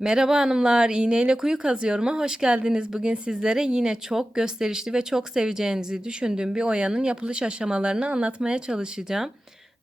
Merhaba hanımlar, iğneyle kuyu kazıyorum'a hoş geldiniz. Bugün sizlere yine çok gösterişli ve çok seveceğinizi düşündüğüm bir oyanın yapılış aşamalarını anlatmaya çalışacağım.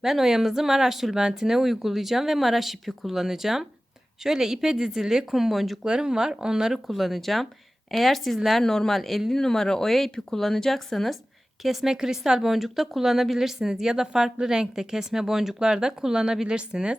Ben oyamızı Maraş tülbentine uygulayacağım ve Maraş ipi kullanacağım. Şöyle ipe dizili kum boncuklarım var, onları kullanacağım. Eğer sizler normal 50 numara oya ipi kullanacaksanız kesme kristal boncuk da kullanabilirsiniz ya da farklı renkte kesme boncuklar da kullanabilirsiniz.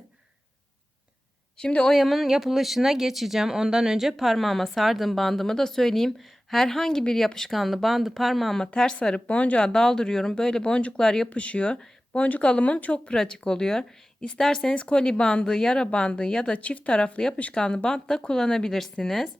Şimdi oyamın yapılışına geçeceğim. Ondan önce parmağıma sardığım bandımı da söyleyeyim. Herhangi bir yapışkanlı bandı parmağıma ters sarıp boncuğa daldırıyorum. Böyle boncuklar yapışıyor. Boncuk alımım çok pratik oluyor. İsterseniz koli bandı, yara bandı ya da çift taraflı yapışkanlı bant da kullanabilirsiniz.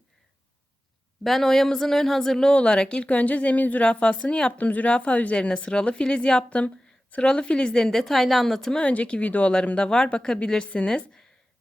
Ben oyamızın ön hazırlığı olarak ilk önce zemin zürafasını yaptım. Zürafa üzerine sıralı filiz yaptım. Sıralı filizlerin detaylı anlatımı önceki videolarımda var bakabilirsiniz.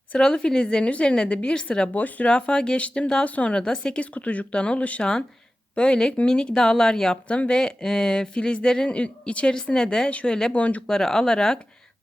Sıralı filizlerin üzerine de bir sıra boş zürafa geçtim. Daha sonra da 8 kutucuktan oluşan böyle minik dağlar yaptım ve e, filizlerin içerisine de şöyle boncukları alarak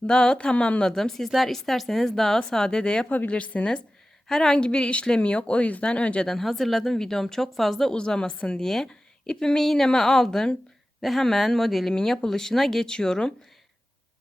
dağı tamamladım. Sizler isterseniz dağı sade de yapabilirsiniz. Herhangi bir işlemi yok. O yüzden önceden hazırladım. Videom çok fazla uzamasın diye. İpimi iğneme aldım ve hemen modelimin yapılışına geçiyorum.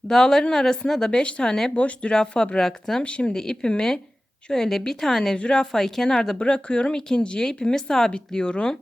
Dağların arasına da 5 tane boş zürafa bıraktım. Şimdi ipimi şöyle bir tane zürafayı kenarda bırakıyorum. İkinciye ipimi sabitliyorum.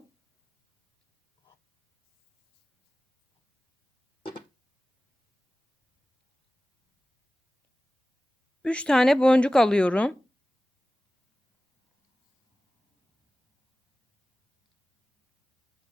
Üç tane boncuk alıyorum.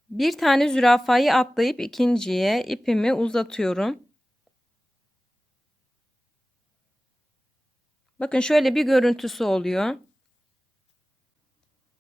Bir tane zürafayı atlayıp ikinciye ipimi uzatıyorum. Bakın şöyle bir görüntüsü oluyor.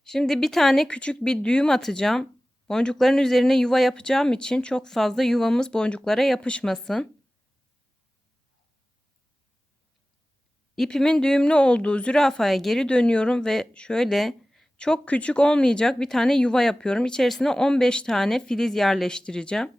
Şimdi bir tane küçük bir düğüm atacağım. Boncukların üzerine yuva yapacağım için çok fazla yuvamız boncuklara yapışmasın. İpimin düğümlü olduğu zürafaya geri dönüyorum ve şöyle çok küçük olmayacak bir tane yuva yapıyorum. İçerisine 15 tane filiz yerleştireceğim.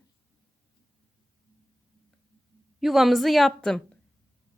Yuvamızı yaptım.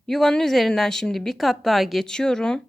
Yuvanın üzerinden şimdi bir kat daha geçiyorum.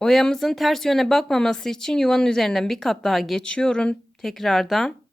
Oyamızın ters yöne bakmaması için yuvanın üzerinden bir kat daha geçiyorum tekrardan.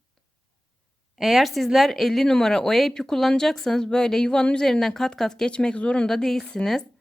Eğer sizler 50 numara oya ipi kullanacaksanız böyle yuvanın üzerinden kat kat geçmek zorunda değilsiniz.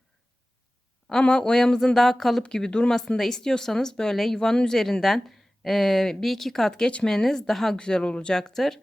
Ama oyamızın daha kalıp gibi durmasını da istiyorsanız böyle yuvanın üzerinden e, bir iki kat geçmeniz daha güzel olacaktır.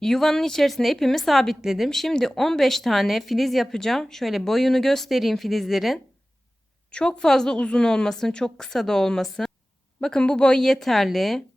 Yuvanın içerisine ipimi sabitledim. Şimdi 15 tane filiz yapacağım. Şöyle boyunu göstereyim filizlerin. Çok fazla uzun olmasın, çok kısa da olmasın. Bakın bu boy yeterli.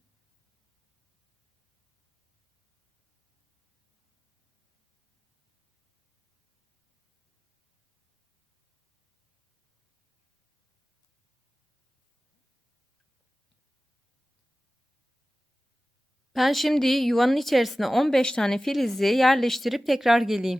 Ben şimdi yuvanın içerisine 15 tane filizi yerleştirip tekrar geleyim.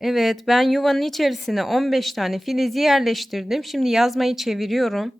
Evet ben yuvanın içerisine 15 tane filizi yerleştirdim. Şimdi yazmayı çeviriyorum.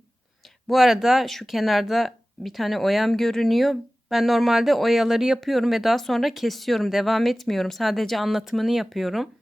Bu arada şu kenarda bir tane oyam görünüyor. Ben normalde oyaları yapıyorum ve daha sonra kesiyorum. Devam etmiyorum. Sadece anlatımını yapıyorum.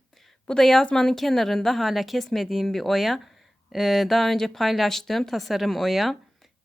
Bu da yazmanın kenarında hala kesmediğim bir oya. Ee, daha önce paylaştığım tasarım oya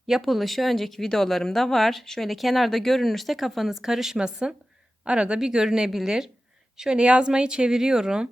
yapılışı önceki videolarımda var. Şöyle kenarda görünürse kafanız karışmasın. Arada bir görünebilir. Şöyle yazmayı çeviriyorum.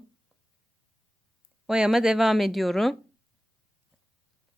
Oyama devam ediyorum.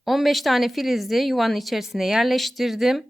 15 tane filizi yuvanın içerisine yerleştirdim.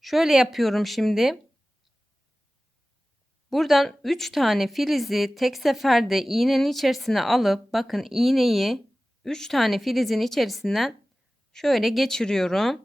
Şöyle yapıyorum şimdi. Buradan 3 tane filizi tek seferde iğnenin içerisine alıp bakın iğneyi 3 tane filizin içerisinden Şöyle geçiriyorum.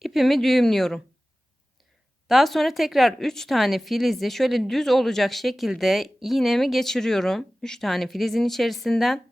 İpimi düğümlüyorum. Daha sonra tekrar 3 tane filizi şöyle düz olacak şekilde iğnemi geçiriyorum. 3 tane filizin içerisinden.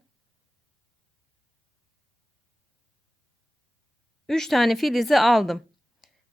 3 tane filizi aldım.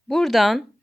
Buradan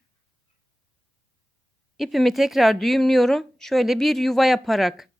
ipimi tekrar düğümlüyorum. Şöyle bir yuva yaparak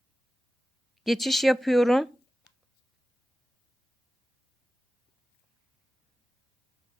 geçiş yapıyorum.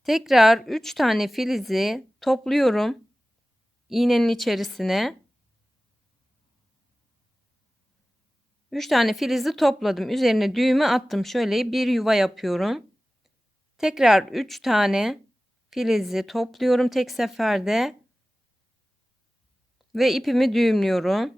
Tekrar 3 tane filizi topluyorum iğnenin içerisine. 3 tane filizi topladım. Üzerine düğümü attım. Şöyle bir yuva yapıyorum. Tekrar 3 tane filizi topluyorum tek seferde ve ipimi düğümlüyorum.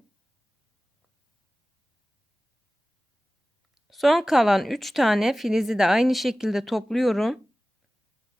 Son kalan 3 tane filizi de aynı şekilde topluyorum.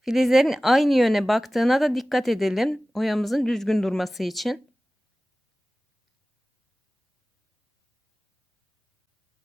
Filizlerin aynı yöne baktığına da dikkat edelim. Oyamızın düzgün durması için.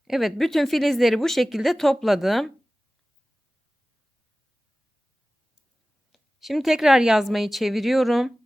Evet, bütün filizleri bu şekilde topladım. Şimdi tekrar yazmayı çeviriyorum.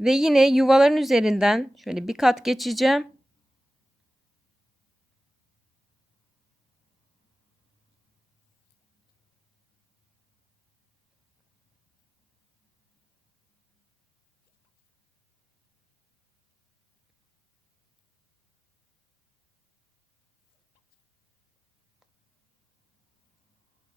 Ve yine yuvaların üzerinden şöyle bir kat geçeceğim.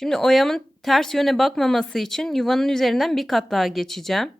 Şimdi oyamın ters yöne bakmaması için yuvanın üzerinden bir kat daha geçeceğim.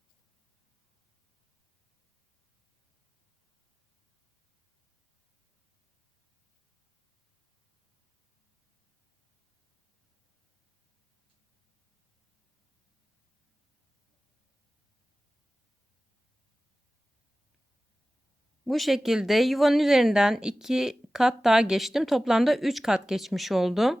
Bu şekilde yuvanın üzerinden iki kat daha geçtim. Toplamda 3 kat geçmiş oldum.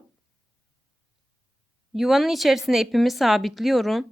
Yuvanın içerisine ipimi sabitliyorum.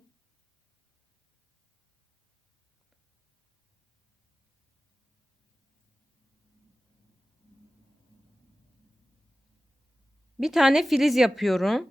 Bir tane filiz yapıyorum.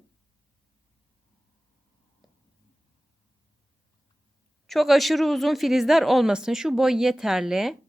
Çok aşırı uzun filizler olmasın. Şu boy yeterli.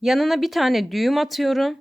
Yanına bir tane düğüm atıyorum.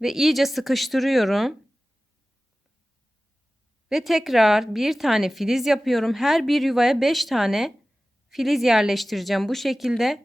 Ve iyice sıkıştırıyorum. Ve tekrar bir tane filiz yapıyorum. Her bir yuvaya 5 tane filiz yerleştireceğim bu şekilde.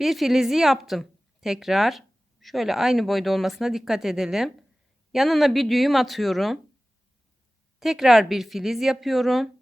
Bir filizi yaptım. Tekrar şöyle aynı boyda olmasına dikkat edelim. Yanına bir düğüm atıyorum. Tekrar bir filiz yapıyorum.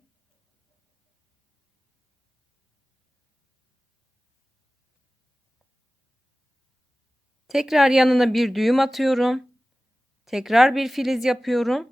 Tekrar yanına bir düğüm atıyorum. Tekrar bir filiz yapıyorum.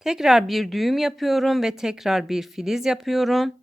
Tekrar bir düğüm yapıyorum ve tekrar bir filiz yapıyorum.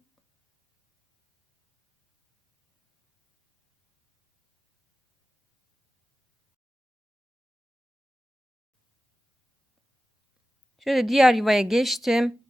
Şöyle diğer yuvaya geçtim.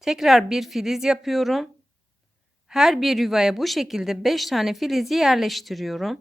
Tekrar bir filiz yapıyorum. Her bir yuvaya bu şekilde 5 tane filizi yerleştiriyorum.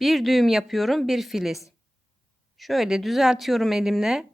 Bir düğüm yapıyorum, bir filiz. Şöyle düzeltiyorum elimle.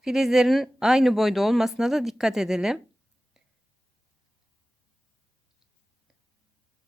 Filizlerin aynı boyda olmasına da dikkat edelim.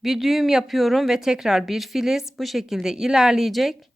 Bir düğüm yapıyorum ve tekrar bir filiz bu şekilde ilerleyecek.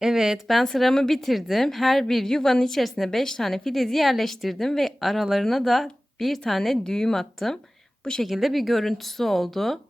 Evet, ben sıramı bitirdim. Her bir yuvanın içerisine 5 tane filizi yerleştirdim ve aralarına da bir tane düğüm attım. Bu şekilde bir görüntüsü oldu.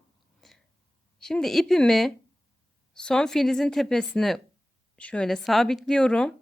Şimdi ipimi son filizin tepesine şöyle sabitliyorum.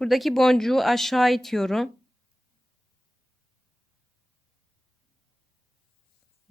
Buradaki boncuğu aşağı itiyorum.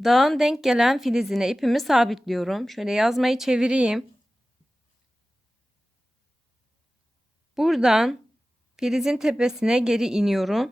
Dağın denk gelen filizine ipimi sabitliyorum. Şöyle yazmayı çevireyim. Buradan filizin tepesine geri iniyorum.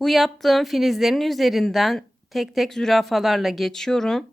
Bu yaptığım filizlerin üzerinden Tek tek zürafalarla geçiyorum.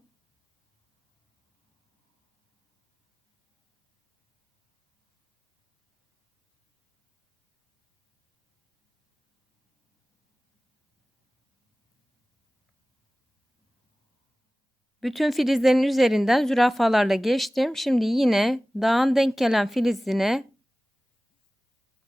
Bütün filizlerin üzerinden zürafalarla geçtim. Şimdi yine dağın denk gelen filizine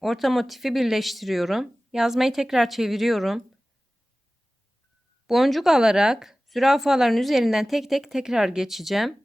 orta motifi birleştiriyorum. Yazmayı tekrar çeviriyorum. Boncuk alarak zürafaların üzerinden tek tek tekrar geçeceğim.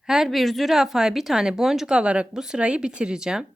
Her bir zürafaya bir tane boncuk alarak bu sırayı bitireceğim.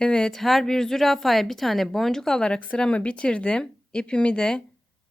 Evet, her bir zürafaya bir tane boncuk alarak sıramı bitirdim. İpimi de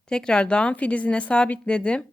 tekrar dağın filizine sabitledim.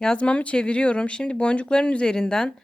Yazmamı çeviriyorum. Şimdi boncukların üzerinden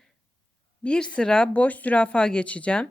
bir sıra boş zürafa geçeceğim.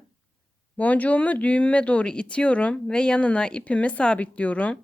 Boncuğumu düğüme doğru itiyorum ve yanına ipimi sabitliyorum.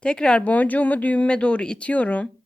Tekrar boncuğumu düğüme doğru itiyorum.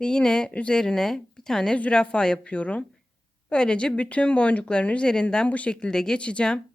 Ve yine üzerine bir tane zürafa yapıyorum. Böylece bütün boncukların üzerinden bu şekilde geçeceğim.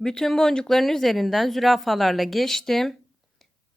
Bütün boncukların üzerinden zürafalarla geçtim.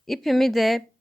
İpimi de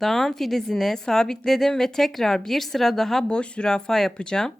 dağın filizine sabitledim ve tekrar bir sıra daha boş zürafa yapacağım.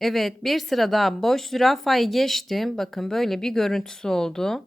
Evet bir sıra daha boş zürafayı geçtim. Bakın böyle bir görüntüsü oldu.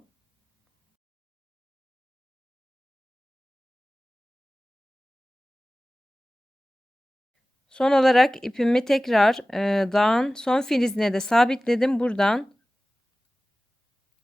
Son olarak ipimi tekrar e, dağın son filizine de sabitledim. Buradan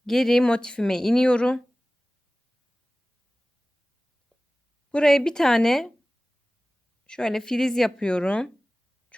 geri motifime iniyorum. Buraya bir tane şöyle filiz yapıyorum.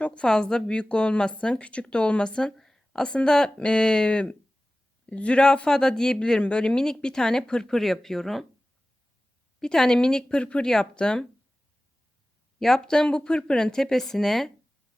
Çok fazla büyük olmasın, küçük de olmasın. Aslında e, zürafa da diyebilirim. Böyle minik bir tane pırpır yapıyorum. Bir tane minik pırpır yaptım. Yaptığım bu pırpırın tepesine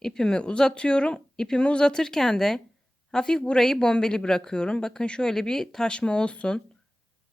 ipimi uzatıyorum. İpimi uzatırken de hafif burayı bombeli bırakıyorum. Bakın şöyle bir taşma olsun.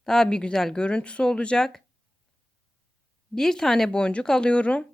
Daha bir güzel görüntüsü olacak. Bir tane boncuk alıyorum.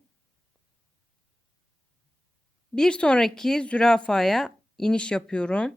Bir sonraki zürafaya iniş yapıyorum.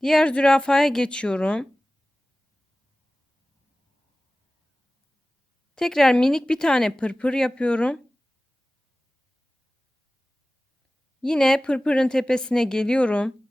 Diğer zürafaya geçiyorum. Tekrar minik bir tane pırpır yapıyorum. Yine pırpırın tepesine geliyorum.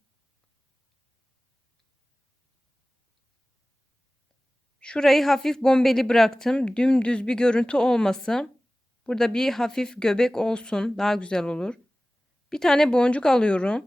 Şurayı hafif bombeli bıraktım. Dümdüz bir görüntü olmasın. Burada bir hafif göbek olsun. Daha güzel olur. Bir tane boncuk alıyorum.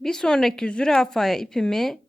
Bir sonraki zürafaya ipimi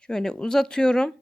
şöyle uzatıyorum.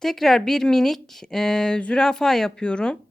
Tekrar bir minik e, zürafa yapıyorum.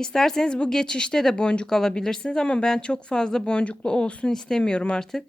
İsterseniz bu geçişte de boncuk alabilirsiniz ama ben çok fazla boncuklu olsun istemiyorum artık.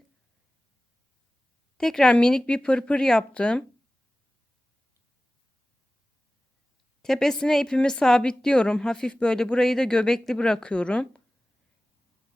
Tekrar minik bir pırpır yaptım. Tepesine ipimi sabitliyorum. Hafif böyle burayı da göbekli bırakıyorum.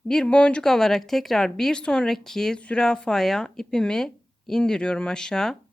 Bir boncuk alarak tekrar bir sonraki zürafaya ipimi indiriyorum aşağı.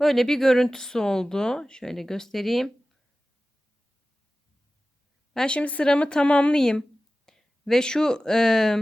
Böyle bir görüntüsü oldu. Şöyle göstereyim. Ben şimdi sıramı tamamlayayım. Ve şu e,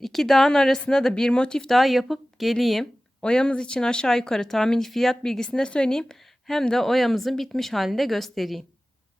iki dağın arasına da bir motif daha yapıp geleyim. Oyamız için aşağı yukarı tahmini fiyat bilgisini de söyleyeyim. Hem de oyamızın bitmiş halini de göstereyim.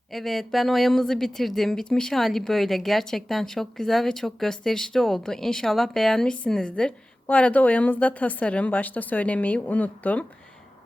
Evet ben oyamızı bitirdim. Bitmiş hali böyle. Gerçekten çok güzel ve çok gösterişli oldu. İnşallah beğenmişsinizdir. Bu arada oyamızda tasarım. Başta söylemeyi unuttum.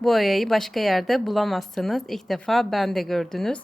Bu oyayı başka yerde bulamazsınız. İlk defa ben de gördünüz.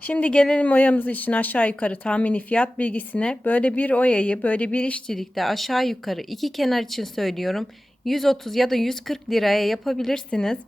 Şimdi gelelim oyamız için aşağı yukarı tahmini fiyat bilgisine. Böyle bir oyayı böyle bir işçilikte aşağı yukarı iki kenar için söylüyorum. 130 ya da 140 liraya yapabilirsiniz.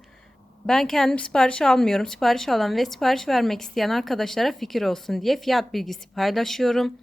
Ben kendim sipariş almıyorum. Sipariş alan ve sipariş vermek isteyen arkadaşlara fikir olsun diye fiyat bilgisi paylaşıyorum.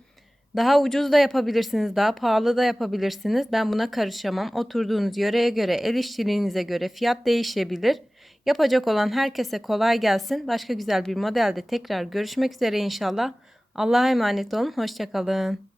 Daha ucuz da yapabilirsiniz, daha pahalı da yapabilirsiniz. Ben buna karışamam. Oturduğunuz yöreye göre, el işçiliğinize göre fiyat değişebilir. Yapacak olan herkese kolay gelsin. Başka güzel bir modelde tekrar görüşmek üzere inşallah. Allah'a emanet olun. Hoşçakalın.